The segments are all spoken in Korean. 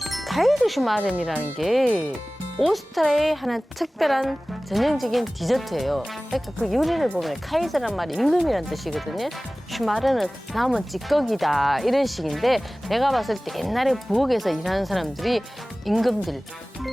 이 가이드 슈마렌이라는 게 오스트리아의 하나 특별한 전형적인 디저트예요. 그러니까 그 요리를 보면 카이드란 말이 임금이란 뜻이거든요. 슈마렌은 남은 찌꺼기다 이런 식인데 내가 봤을 때 옛날에 부엌에서 일하는 사람들이 임금들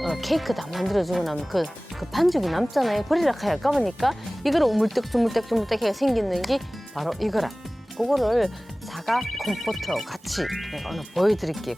어, 케이크 다 만들어주고 나면 그, 그 반죽이 남잖아요. 버리라 카야 아까우니까 이거를 우물떡 주물떡 주물떡 해 생기는 게 바로 이거라. 그거를 사과 콤포트하고 같이 내가 오늘 보여드릴게요.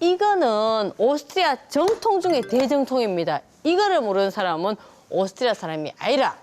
이거는 오스트리아 정통 중에 대정통입니다. 이거를 모르는 사람은 오스트리아 사람이 아니라.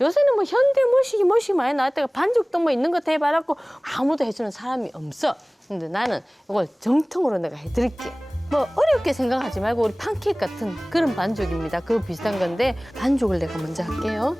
요새는 뭐 현대 머시기 머시기 많이 나왔다가 반죽도 뭐 있는 거 대받았고 아무도 해주는 사람이 없어. 근데 나는 이걸 정통으로 내가 해드릴게. 뭐 어렵게 생각하지 말고 우리 판케이크 같은 그런 반죽입니다. 그거 비슷한 건데 반죽을 내가 먼저 할게요.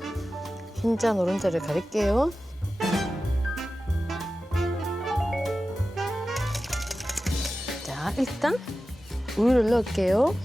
흰자 노른자를 가릴게요. 일단 우유를 넣을게요.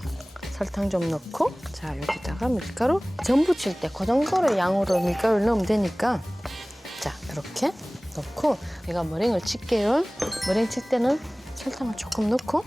설탕 좀 넣고 자 여기다가 밀가루 전 부 칠 때그 정도로 양으로 밀가루를 넣으면 되니까 자 이렇게 넣고 내가 머랭을 칠게요. 머랭 칠 때는 설탕을 조금 넣고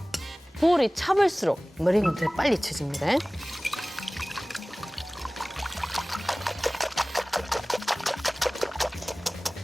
볼이 차볼수록 머랭은 더 빨리 쳐집니다.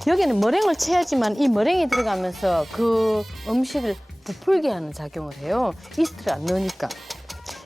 여기는 머랭을 쳐야지만 이 머랭이 들어가면서 그 음식을 부풀게 하는 작용을 해요. 이스트를 안 넣으니까.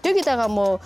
여기다가 뭐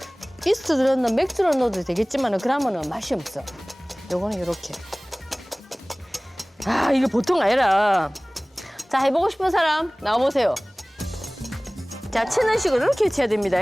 이스트 들었나 맥주를 넣어도 되겠지만 그러면은 맛이 없어. 요거는 이렇게. 아 이거 보통 아니라. 자 해보고 싶은 사람 나와보세요. 자 치는 식으로 이렇게 쳐야 됩니다.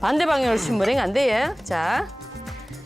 반대 방향으로 치면 머랭 안 돼. 자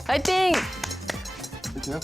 파이팅! 이렇게요?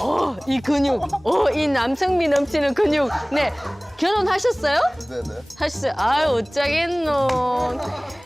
어, 이 근육, 어, 이 남성미 넘치는 근육. 네, 결혼하셨어요? 네네. 하셨어요? 아유, 어쩌겠노.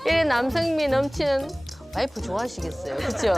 이 남성미 넘치는 와이프 좋아하시겠어요, 그렇죠?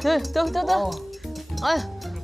더, 더, 더, 더. 아유,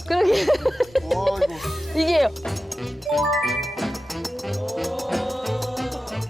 그러게 와 이거 이게요.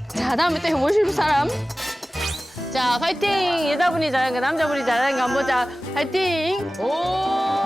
자, 다음에 또 해보실 사람. 자, 파이팅! 여자분이 잘하는 거, 남자분이 잘하는 거 한번 보자. 파이팅! 오!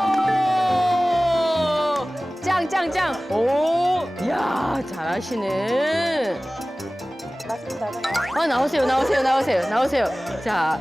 짱, 짱, 짱! 오! 이야, 잘하시네. 아, 나오세요, 나오세요, 나오세요, 나오세요. 자,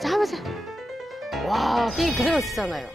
자, 해보세요. 와, 이게 그대로 쓰잖아요.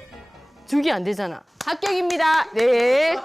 죽이 안 되잖아. 합격입니다. 네.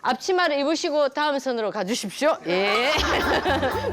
앞치마를 입으시고 다음 선으로 가주십시오. 예.